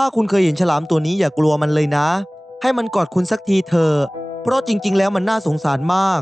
ถ้าคุณเคยเห็นฉลามตัวนี้อย่ากลัวมันเลยนะ ให้มันกอดคุณสักทีเถอะ เพราะจริง ๆ แล้วมันน่าสงสารมาก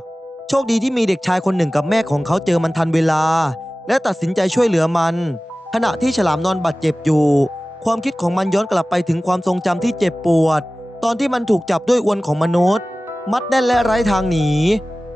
โชคดีที่มีเด็กชายคนหนึ่งกับแม่ของเขาเจอมันทันเวลา และตัดสินใจช่วยเหลือมัน ขณะที่ฉลามนอนบาดเจ็บอยู่ ความคิดของมันย้อนกลับไปถึงความทรงจำที่เจ็บปวด ตอนที่มันถูกจับด้วยอวนของมนุษย์ มัดแน่นและไร้ทางหนี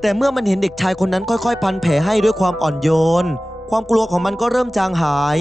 แต่เมื่อมันเห็นเด็กชายคนนั้นค่อยๆ พันแผลให้ด้วยความอ่อนโยน ความกลัวของมันก็เริ่มจางหาย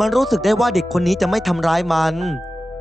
มันรู้สึกได้ว่าเด็กคนนี้จะไม่ทำร้ายมัน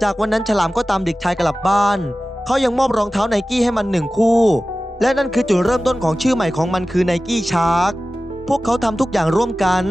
จากวันนั้นฉลามก็ตามเด็กชายกลับบ้าน เขายังมอบรองเท้าไนกี้ให้มันหนึ่งคู่ และนั่นคือจุดเริ่มต้นของชื่อใหม่ของมันคือไนกี้ชาร์กพวกเขาทำทุกอย่างร่วมกัน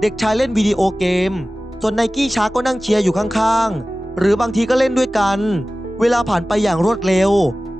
เด็กชายเล่นวิดีโอเกม ส่วนไนกี้ชาร์กก็นั่งเชียร์อยู่ข้างๆ หรือบางทีก็เล่นด้วยกัน เวลาผ่านไปอย่างรวดเร็ว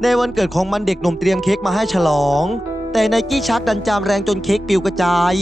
ในวันเกิดของมันเด็กหนุ่มเตรียมเค้กมาให้ฉลอง แต่ไนกี้ชาร์กดันจามแรงจนเค้กปิวกระจาย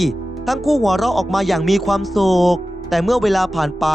ทั้งคู่หัวเราะออกมาอย่างมีความสุขแต่เมื่อเวลาผ่านไป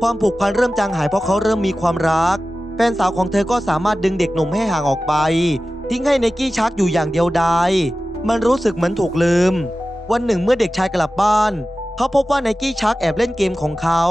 ความผูกพันเริ่มจางหายเพราะเขาเริ่มมีความรัก แฟนสาวของเธอก็สามารถดึงเด็กหนุ่มให้ห่างออกไป ทิ้งให้ไนกี้ชักอยู่อย่างเดียวดายมันรู้สึกเหมือนถูกลืม วันหนึ่งเมื่อเด็กชายกลับบ้าน เขาพบว่าไนกี้ชักแอบเล่นเกมของเขา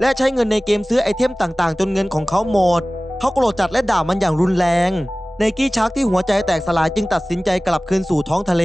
และใช้เงินในเกมซื้อไอเทมต่างๆ จนเงินของเขาหมด เขาโกรธจัดและด่ามันอย่างรุนแรงไนกี้ชักที่หัวใจแตกสลายจึงตัดสินใจกลับคืนสู่ท้องทะเล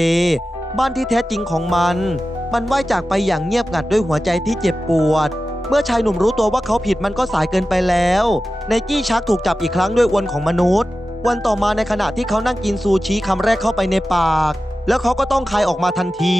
บ้านที่แท้จริงของมัน มันว่ายจากไปอย่างเงียบงัดด้วยหัวใจที่เจ็บปวด เมื่อชายหนุ่มรู้ตัวว่าเขาผิดมันก็สายเกินไปแล้วไนกี้ชักถูกจับอีกครั้งด้วยอวนของมนุษย์ วันต่อมาในขณะที่เขานั่งกินซูชิคำแรกเข้าไปในปาก แล้วเขาก็ต้องคายออกมาทันที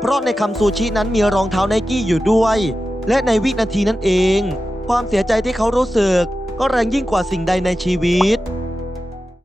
เพราะในคำซูชินั้นมีรองเท้าไนกี้อยู่ด้วย และในวินาทีนั้นเอง ความเสียใจที่เขารู้สึก ก็แรงยิ่งกว่าสิ่งใดในชีวิต